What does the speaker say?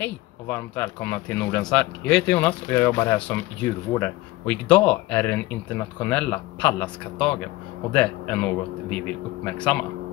Hej och varmt välkomna till Nordens Ark. Jag heter Jonas och jag jobbar här som djurvårdare. Och idag är det den internationella Pallaskattdagen och det är något vi vill uppmärksamma.